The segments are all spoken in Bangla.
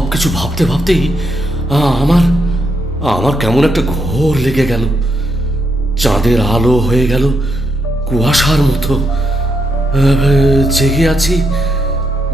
সব কিছু ভাবতে ভাবতেই আমার আমার কেমন একটা ঘোর লেগে গেল। চাঁদের আলো হয়ে গেল কুয়াশার মতো। জেগে আছি,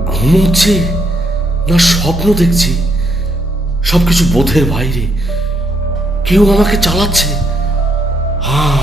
ঘুমোচ্ছি, না স্বপ্ন দেখছি, সবকিছু বোধের বাইরে। কেউ আমাকে চালাচ্ছে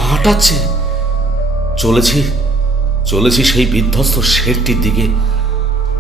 হাঁটাচ্ছে। চলেছি চলেছি সেই বিধ্বস্ত শেরটির দিকে।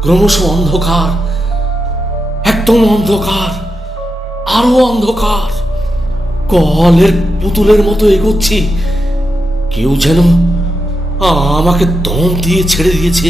ক্রমশ অন্ধকার একদম অন্ধকার, আরও অন্ধকার। কলের পুতুলের মতো এগোচ্ছি। কেউ যেন আমাকে দম দিয়ে ছেড়ে দিয়েছে।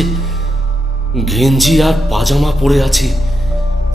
গেঞ্জি আর পাজামা পরে আছি,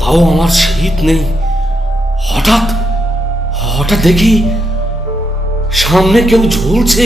তাও আমার শীত নেই। হঠাৎ হঠাৎ দেখি সামনে কেউ ঝুলছে।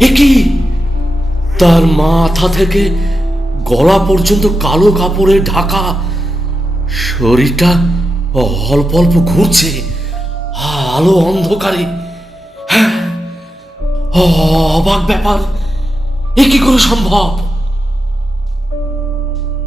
এ কি? তার মাথা থেকে গলা পর্যন্ত কালো কাপড়ে ঢাকা শরীরটা অল্প অল্প ঘুরছে, আলো অন্ধকারে। হ্যাঁ অবাক ব্যাপার। এ কি করে সম্ভব?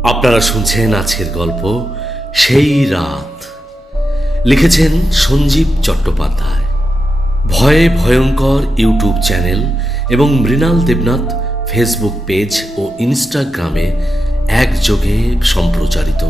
আপনারা শুনছেন আজকের গল্প সেই রাত। লিখেছেন সঞ্জীব চট্টোপাধ্যায়। ভয়ে ভয়ঙ্কর ইউটিউব চ্যানেল এবং মৃণাল দেবনাথ ফেসবুক পেজ ও ইনস্টাগ্রামে একযোগে সম্প্রচারিত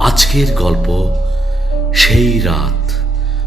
আজকের গল্প সেই রাত।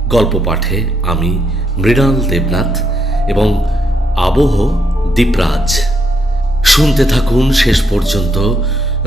গল্প পাঠে আমি মৃণাল দেবনাথ এবং আবহ দীপরাজ। শুনতে থাকুন শেষ পর্যন্ত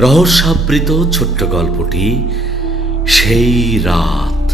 রহস্যাবৃত ছোট্ট গল্পটি সেই রাত।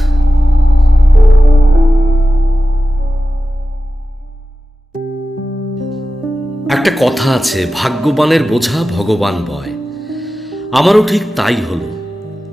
একটা কথা আছে, ভাগ্যবানের বোঝা ভগবান বয়। আমারও ঠিক তাই হলো।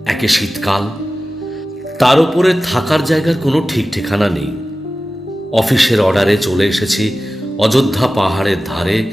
একে শীতকাল। তার উপরে থাকার জায়গার কোনো ঠিক ঠিকানা নেই। অফিসের অর্ডারে চলে এসেছি অযোধ্যা পাহাড়ের ধারে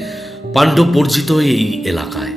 পাণ্ডববর্জিত এই এলাকায়।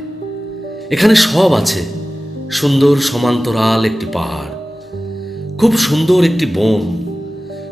এখানে সব আছে। সুন্দর সমান্তরাল একটি পাহাড়। খুব সুন্দর একটি বন।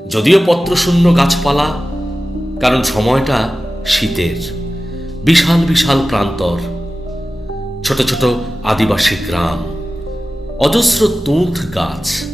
যদিও পত্রশূন্য গাছপালা, কারণ সময়টা শীতের। বিশাল বিশাল প্রান্তর। ছোট ছোট আদিবাসী গ্রাম। অজস্র তুঁত গাছ।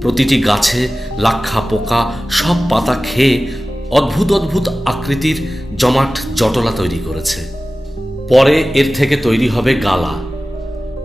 প্রতিটি গাছে লাক্ষা পোকা সব পাতা খেয়ে অদ্ভুত অদ্ভুত আকৃতির জমাট জটলা তৈরি করেছে। পরে এর থেকে তৈরি হবে গালা।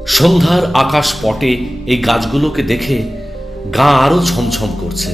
সন্ধ্যার আকাশ পটে এই গাছগুলোকে দেখে গা আরও ছমছম করছে।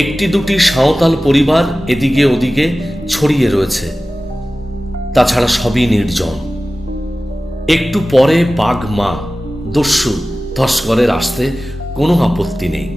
একটি দুটি সাঁওতাল পরিবার এদিকে ওদিকে ছড়িয়ে রয়েছে। তাছাড়া সবই নির্জন। একটু পরে বাঘ মা দস্যু ধস্করের আসতে কোনো আপত্তি নেই।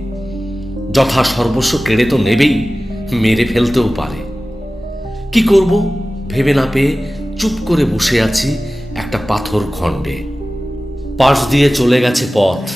যথা সর্বস্ব কেড়ে তো নেবেই, মেরে ফেলতেও পারে। কি করব? ভেবে না পেয়ে চুপ করে বসে আছি একটা পাথর খণ্ডে। পাশ দিয়ে চলে গেছে পথ।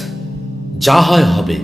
যা হয় হবে।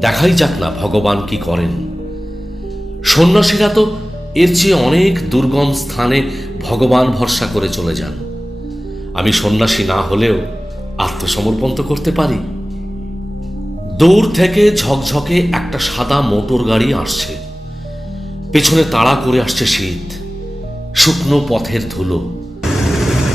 দেখাই যাক না ভগবান কি করেন। সন্ন্যাসীরা তো এর চেয়ে অনেক দুর্গম স্থানে ভগবান ভরসা করে চলে যান। আমি সন্ন্যাসী না হলেও আত্মসমর্পণ তো করতে পারি। দূর থেকে ঝকঝকে একটা সাদা মোটর গাড়ি আসছে। পেছনে তাড়া করে আসছে শীত। শুকনো পথের ধুলো।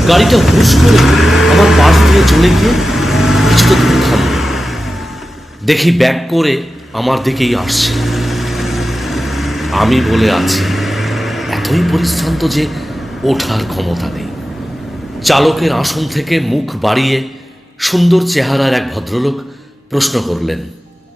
গাড়িটা হুশ করে আমার পাশ দিয়ে চলে গিয়ে কিছুটা দূরে থামল। দেখি ব্যাক করে আমার দিকেই আসছে। আমি বলে আছি, এতই পরিশ্রান্ত যে ওঠার ক্ষমতা নেই। চালকের আসন থেকে মুখ বাড়িয়ে সুন্দর চেহারার এক ভদ্রলোক প্রশ্ন করলেন,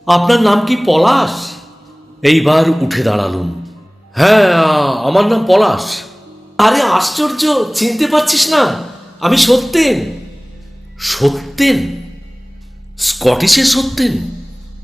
আপনার নাম কি পলাশ? এইবার উঠে দাঁড়ালুম। হ্যাঁ আমার নাম পলাশ। আরে আশ্চর্য, চিনতে পারছিস না, আমি সত্যেন। সত্যেন? স্কটিশের সত্যেন?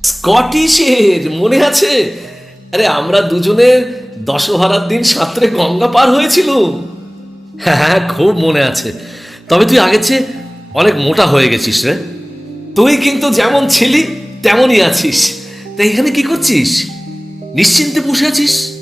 স্কটিশের, মনে আছে? আরে আমরা দুজনে দশহারার দিন সাঁতরে গঙ্গা পার হয়েছিল হ্যাঁ খুব মনে আছে। তবে তুই চেয়ে অনেক মোটা হয়ে গেছিস রে। তুই কিন্তু যেমন ছিলি, তেমনই আছিস। তা এখানে কি করছিস? নিশ্চিন্তে বসে আছিস?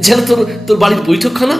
যেন তোর তোর বাড়ির বৈঠকখানা?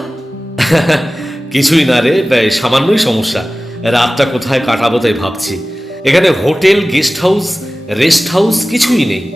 কিছুই না রে সামান্যই সমস্যা। রাতটা কোথায় কাটাবো তাই ভাবছি। এখানে hotel, guest house, rest house কিছুই নেই।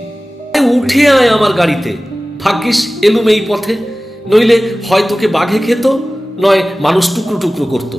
উঠে আয় আমার গাড়িতে। ভাগ্যিস এলুম এই পথে। নইলে হয় তোকে বাঘে খেত, নয় মানুষ টুকরো টুকরো করত।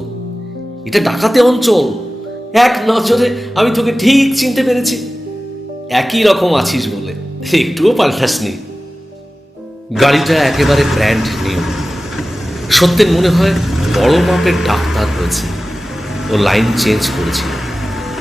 এটা ডাকাতে অঞ্চল। এক নজরে আমি তোকে ঠিক চিনতে পেরেছি। একই রকম আছিস বলে। একটুও পাল্টাসনি। গাড়িটা একেবারে ব্র্যান্ড নিউ। সত্যের মনে হয় বড় মাপের ডাক্তার হয়েছে। ও লাইন চেঞ্জ করেছিল।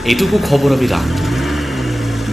এটুকু খবর আমি রাখতাম।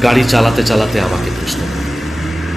গাড়ি চালাতে চালাতে আমাকে প্রশ্ন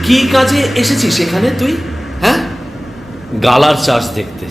কি কাজে এসেছিস সেখানে তুই? হ্যাঁ? গালার চাষ দেখতে।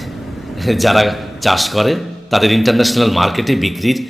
যারা চাষ করে, তাদের ইন্টারন্যাশনাল মার্কেটে বিক্রির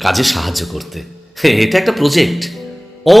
কাজে সাহায্য করতে। এটা একটা প্রজেক্ট ও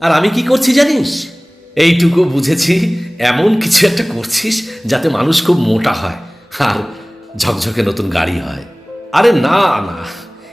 আর আমি কি করছি জানিস? এইটুকু বুঝেছি এমন কিছু একটা করছিস যাতে মানুষ খুব মোটা হয় আর ঝকঝকে নতুন গাড়ি হয়। আরে না না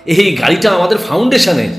এই গাড়িটা আমাদের ফাউন্ডেশনের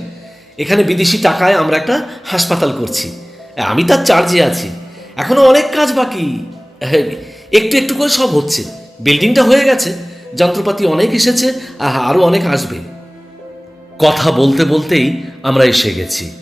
এখানে বিদেশি টাকায় আমরা একটা হাসপাতাল করছি। আমি তার চার্জে আছি। এখনও অনেক কাজ বাকি। একটু একটু করে সব হচ্ছে। বিল্ডিংটা হয়ে গেছে যন্ত্রপাতি অনেক এসেছে আহ, আরও অনেক আসবে। কথা বলতে বলতেই আমরা এসে গেছি,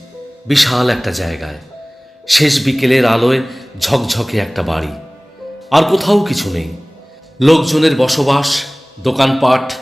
বিশাল একটা জায়গায়। শেষ বিকেলের আলোয় ঝকঝকে একটা বাড়ি। আর কোথাও কিছু নেই। লোকজনের বসবাস, দোকানপাট,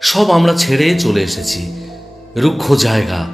সব আমরা ছেড়ে চলে এসেছি। রুক্ষ জায়গা।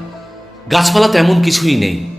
গাছপালা তেমন কিছুই নেই।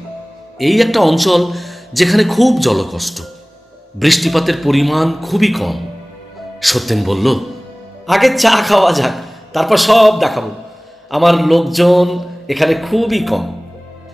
এই একটা অঞ্চল যেখানে খুব জলকষ্ট। বৃষ্টিপাতের পরিমাণ খুবই কম। সত্যেন বলল, আগে চা খাওয়া যাক, তারপর সব দেখাবো। আমার লোকজন এখানে খুবই কম।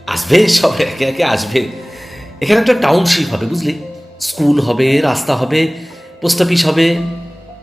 আসবে সব, একে একে আসবে। এখানে একটা টাউনশিপ হবে, বুঝলি? স্কুল হবে, রাস্তা হবে পোস্ট অফিস হবে,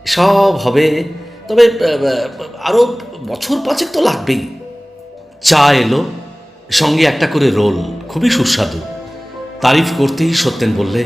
সব হবে। তবে আরও বছর পাঁচেক তো লাগবেই। চা এলো, সঙ্গে একটা করে রোল, খুবই সুস্বাদু। তারিফ করতেই সত্যেন বললে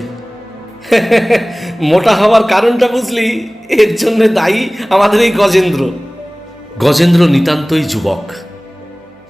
মোটা হওয়ার কারণটা বুঝলি? এর জন্য দায়ী আমাদের এই গজেন্দ্র। গজেন্দ্র নিতান্তই যুবক।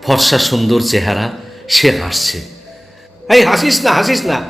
ফর্সা সুন্দর চেহারা, সে হাসছে। এই, হাসিস না হাসিস না।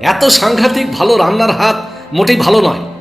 এত সাংঘাতিক ভালো রান্নার হাত মোটেই ভালো নয়।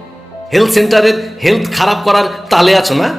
হেলথ সেন্টারের হেলথ খারাপ করার তালে আছো না?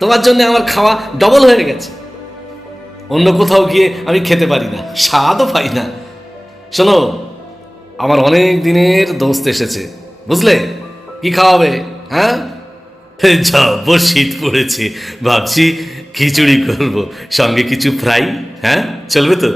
তোমার জন্য আমার খাওয়া ডবল হয়ে গেছে। অন্য কোথাও গিয়ে আমি খেতে পারি না, স্বাদও পাই না। শোনো, আমার অনেক দিনের দোস্ত এসেছে, বুঝলে? কি খাওয়াবে হ্যাঁ? যাব শীত পড়েছে। ভাবছি খিচুড়ি করব। সঙ্গে কিছু ফ্রাই হ্যাঁ? চলবে তো?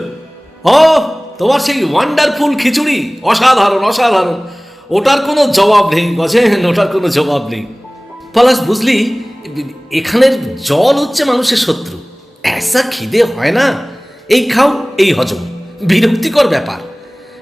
ও, তোমার সেই ওয়ান্ডারফুল খিচুড়ি। অসাধারণ অসাধারণ। ওটার কোনো জবাব নেই, গজেন, ওটার কোনো জবাব নেই। পলাশ, বুঝলি, এখানের জল হচ্ছে মানুষের শত্রু। এসা খিদে হয় না? এই খাও, এই হজম। বিরক্তিকর ব্যাপার।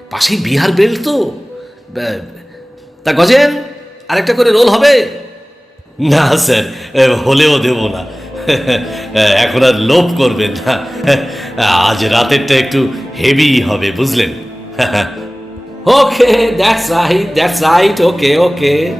পাশেই বিহার বেল তো। তা গজেন, আরেকটা করে রোল হবে? না স্যার হলেও দেব না। এখন আর লোভ করবেন না। আজ রাতেরটা একটু হেভি হবে বুঝলেন? Okay that's right that's right okay okay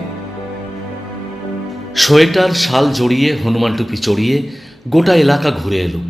sweater শাল জড়িয়ে হনুমান টুপি চড়িয়ে গোটা এলাকা ঘুরে এলুম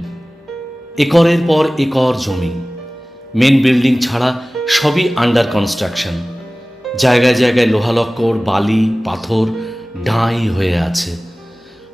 একরের পর একর জমি। মেন বিল্ডিং ছাড়া সবই আন্ডার কনস্ট্রাকশন জায়গায় জায়গায় লোহালক্কর বালি পাথর ডাঁই হয়ে আছে।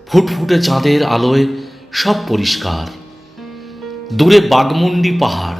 ফুটফুটে চাঁদের আলোয় সব পরিষ্কার। দূরে বাগমুন্ডি পাহাড়।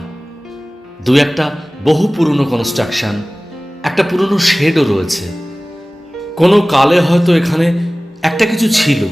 দু একটা বহু পুরনো কনস্ট্রাকশন একটা পুরনো শেডও রয়েছে। কোনো কালে হয়তো এখানে একটা কিছু ছিল।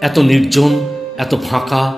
এত নির্জন, এত ফাঁকা,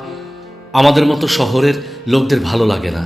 আমাদের মতো শহরের লোকদের ভালো লাগে না।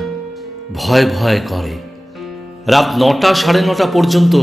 ভয় ভয় করে। রাত নটা সাড়ে নটা পর্যন্ত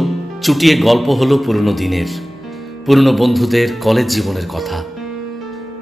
চুটিয়ে গল্প হলো পুরনো দিনের। পুরনো বন্ধুদের কলেজ জীবনের কথা।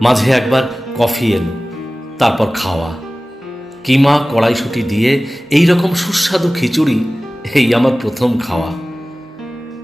মাঝে একবার কফি এলো, তারপর খাওয়া। কিমা কড়াইশুটি দিয়ে এই রকম সুস্বাদু খিচুড়ি, এই আমার প্রথম খাওয়া।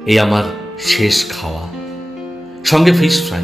এই আমার শেষ খাওয়া। সঙ্গে ফিশ ফ্রাই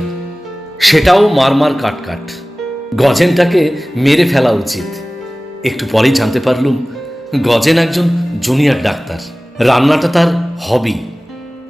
সেটাও মারমার কাটকাট। গজেনটাকে মেরে ফেলা উচিত। একটু পরেই জানতে পারলুম, গজেন একজন জুনিয়র ডাক্তার। রান্নাটা তার হবি।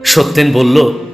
সত্যেন বলল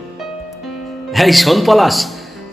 হ্যাঁ শোন পলাশ,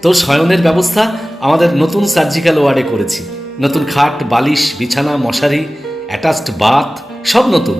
তোর শয়নের ব্যবস্থা আমাদের নতুন সার্জিক্যাল ওয়ার্ডে করেছি। নতুন খাট, বালিশ, বিছানা, মশারি অ্যাটাচড বাথ সব নতুন।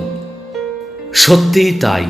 সত্যিই তাই,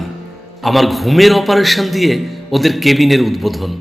আমার ঘুমের অপারেশন দিয়ে ওদের কেবিনের উদ্বোধন।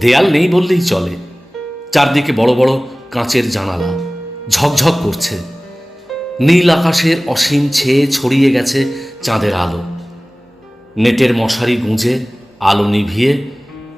দেয়াল নেই বললেই চলে। চারদিকে বড় বড় কাঁচের জানালা, ঝকঝক করছে। নীল আকাশের অসীম ছেয়ে ছড়িয়ে গেছে চাঁদের আলো। নেটের মশারি গুঁজে, আলো নিভিয়ে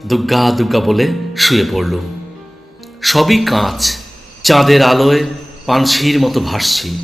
দুগ্গা দুগ্গা বলে শুয়ে পড়লুম। সবই কাঁচ, চাঁদের আলোয় পানসির মতো ভাসছি।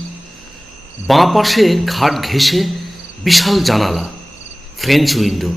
বাঁ পাশে ঘাট ঘেঁষে বিশাল জানালা ফ্রেঞ্চ উইন্ডো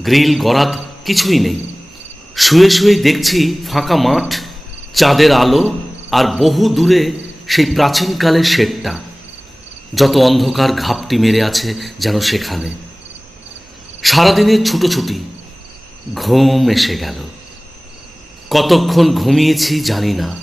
গ্রিল গরাত কিছুই নেই। শুয়ে শুয়ে দেখছি ফাঁকা মাঠ, চাঁদের আলো আর বহু দূরে সেই প্রাচীনকালের শেডটা। যত অন্ধকার ঘাপটি মেরে আছে যেন সেখানে। সারাদিনের ছুটোছুটি ঘুম এসে গেল। কতক্ষণ ঘুমিয়েছি জানি না।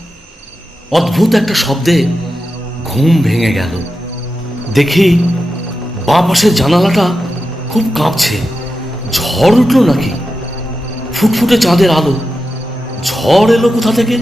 অদ্ভুত একটা শব্দে ঘুম ভেঙে গেল। দেখি বাঁ পাশের জানালাটা খুব কাঁপছে। ঝড় উঠল নাকি? ফুটফুটে চাঁদের আলো। ঝড় এলো কোথা থেকে?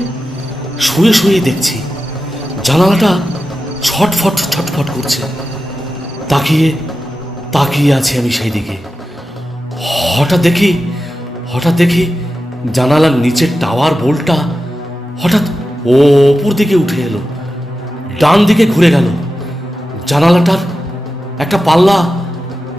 শুয়ে শুয়ে দেখছি। জানালাটা ছটফট ছটফট করছে। তাকিয়ে তাকিয়ে আছি আমি সেই দিকে হঠাৎ দেখি হঠাৎ দেখি জানালার নিচের টাওয়ার বোল্টটা হঠাৎ ও ওপর দিকে উঠে এলো, ডান দিকে ঘুরে গেল। জানালাটার একটা পাল্লা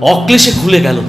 অক্লেশে খুলে গেল।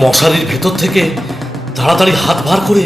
মশারির ভেতর থেকে তাড়াতাড়ি হাত বার করে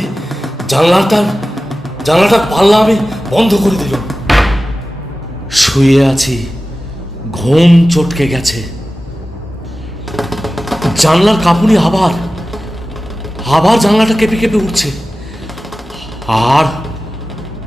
জানলাটার জানলাটার পাল্লা আমি বন্ধ করে দিল। শুয়ে আছি, ঘুম চটকে গেছে। জানলার কাঁপুনি আবার আবার জানলাটা কেঁপে কেঁপে উঠছে। আর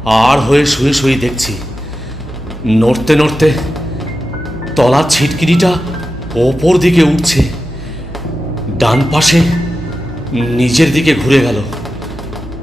আর হয়ে শুয়ে শুয়ে দেখছি। নড়তে নড়তে তলার ছিটকিনিটা ওপর দিকে উঠছে। ডান পাশে নিজের দিকে ঘুরে গেল।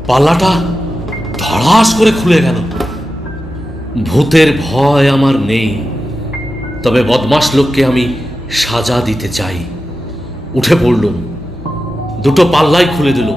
পাল্লাটা ধড়াস করে খুলে গেল। ভূতের ভয় আমার নেই। তবে বদমাস লোককে আমি সাজা দিতে চাই। উঠে পড়লুম। দুটো পাল্লাই খুলে দিল।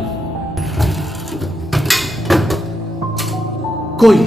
কই,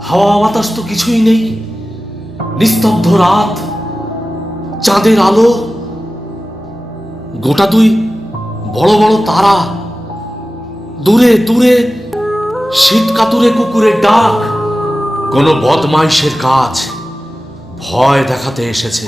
হাওয়া বাতাস তো কিছুই নেই। নিস্তব্ধ রাত, চাঁদের আলো, গোটা দুই বড় বড় তারা, দূরে দূরে শীত কাতুরে কুকুরের ডাক, কোনো বদমাইশের কাজ, ভয় দেখাতে এসেছে।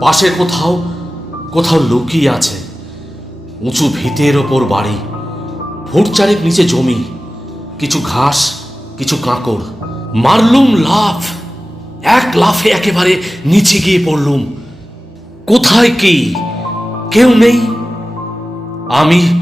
পাশে কোথাও কোথাও লুকিয়ে আছে। উঁচু ভিতের ওপর বাড়ি। ফুট চারেক নিচে জমি, কিছু ঘাস, কিছু কাঁকড়। মারলুম লাফ, এক লাফে একেবারে নিচে গিয়ে পড়লুম। কোথায় কি? কেউ নেই। আমি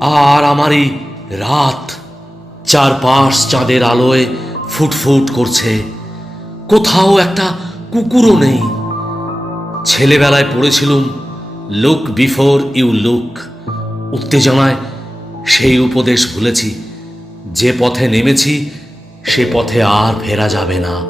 আর আমার এই রাত চারপাশ চাঁদের আলোয় ফুটফুট করছে। কোথাও একটা কুকুরও নেই। ছেলেবেলায় পড়েছিলুম লুক বিফোর ইউ লুক উত্তেজনায় সেই উপদেশ ভুলেছি। যে পথে নেমেছি, সে পথে আর ফেরা যাবে না।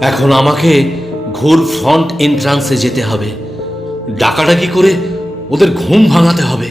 এখন আমাকে ঘোর ফ্রন্ট এন্ট্রান্সে যেতে হবে। ডাকাডাকি করে ওদের ঘুম ভাঙাতে হবে?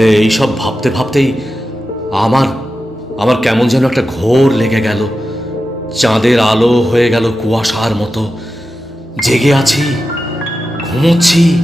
এইসব ভাবতে ভাবতেই আমার আমার কেমন যেন একটা ঘোর লেগে গেল। চাঁদের আলো হয়ে গেল কুয়াশার মতো। জেগে আছি, ঘুমোচ্ছি,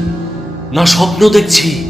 না স্বপ্ন দেখছি।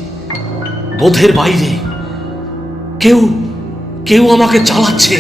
বোধের বাইরে। কেউ কেউ আমাকে চালাচ্ছে।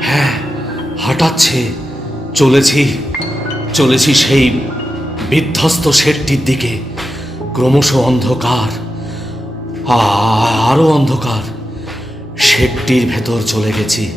হ্যাঁ হাঁটাচ্ছে। চলেছি চলেছি সেই বিধ্বস্ত শেডটির দিকে। ক্রমশ অন্ধকার, আ- আরও অন্ধকার। শেডটির ভেতর চলে গেছি।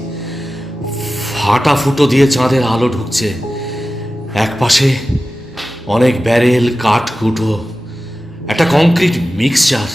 ফাটা ফুটো দিয়ে চাঁদের আলো ঢুকছে। এক পাশে অনেক ব্যারেল কাঠ কুটো একটা কংক্রিট মিক্সচার।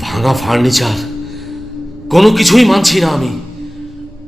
ভাঙা ফার্নিচার। কোনো কিছুই মানছি না আমি।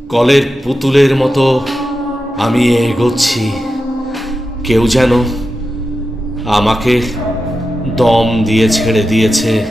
কলের পুতুলের মতো আমি এগোচ্ছি। কেউ যেন আমাকে দম দিয়ে ছেড়ে দিয়েছে।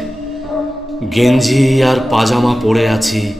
গেঞ্জি আর পাজামা পরে আছি।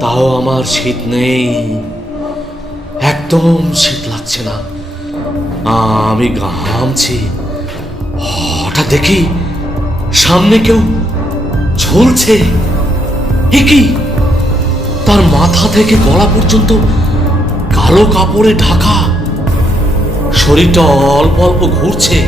তাও আমার শীত নেই। একদম শীত লাগছে না। আমি ঘামছি। হঠাৎ দেখি সামনে কেউ ঝুলছে এ কি? তার মাথা থেকে গলা পর্যন্ত কালো কাপড়ে ঢাকা। শরীরটা অল্প অল্প ঘুরছে।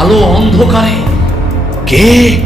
আলো অন্ধকারে। কে?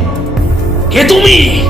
কে তুমি?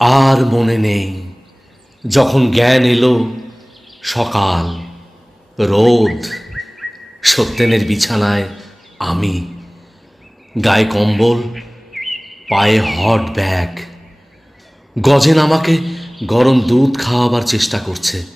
আর মনে নেই, যখন জ্ঞান এলো সকাল, রোদ। সত্যেনের বিছানায় আমি, গায়ে কম্বল, পায়ে হট ব্যাগ। গজেন আমাকে গরম দুধ খাওয়াবার চেষ্টা করছে।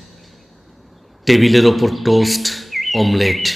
টেবিলের ওপর টোস্ট, অমলেট।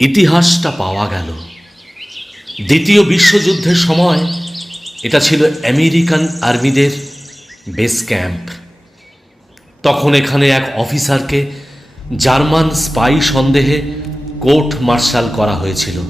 ইতিহাসটা পাওয়া গেল। দ্বিতীয় বিশ্বযুদ্ধের সময় এটা ছিল আমেরিকান আর্মিদের বেস ক্যাম্প। তখন এখানে এক অফিসারকে জার্মান স্পাই সন্দেহে কোর্ট মার্শাল করা হয়েছিল।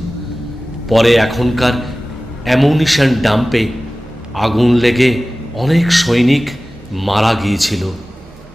পরে এখনকার অ্যামুনিশন ডাম্পে আগুন লেগে অনেক সৈনিক মারা গিয়েছিল,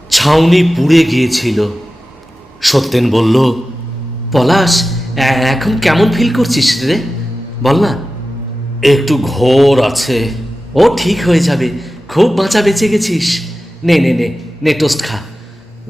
ছাউনি পুড়ে গিয়েছিল। সত্যেন বলল, পলাশ এখন কেমন ফিল করছিস রে? বল না। একটু ঘোর আছে। ও, ঠিক হয়ে যাবে। খুব বাঁচা বেঁচে গেছিস। নে নে নে নে টোস্ট খা।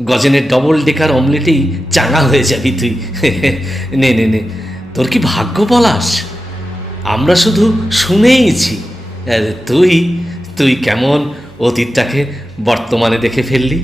গজেনের ডবল ডেকার অমলেটেই চাঙা হয়ে যাবি তুই। নে নে নে। তোর কি ভাগ্য পলাশ? আমরা শুধু শুনেইছি তুই তুই কেমন অতীতটাকে বর্তমানে দেখে ফেললি?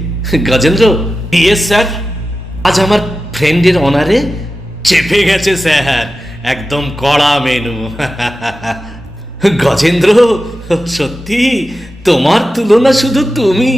গজেন্দ্র ইয়েস স্যার আজ আমার ফ্রেন্ডের অনারে চেপে গেছে স্যার। একদম কড়া মেনু গজেন্দ্র সত্যি তোমার তুলনা শুধু তুমি।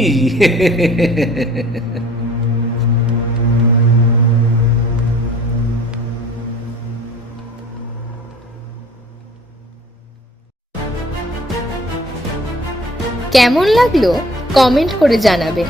কেমন লাগল কমেন্ট করে জানাবেন।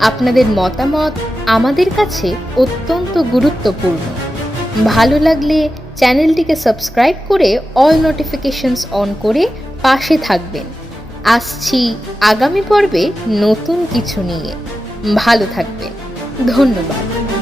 আপনাদের মতামত আমাদের কাছে অত্যন্ত গুরুত্বপূর্ণ। ভালো লাগলে চ্যানেলটিকে সাবস্ক্রাইব করে অল নোটিফিকেশনস অন করে পাশে থাকবেন। আসছি আগামী পর্বে নতুন কিছু নিয়ে। ভালো থাকবেন। ধন্যবাদ।